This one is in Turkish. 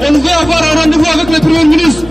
on vous avoir un rendez-vous Premier ministre.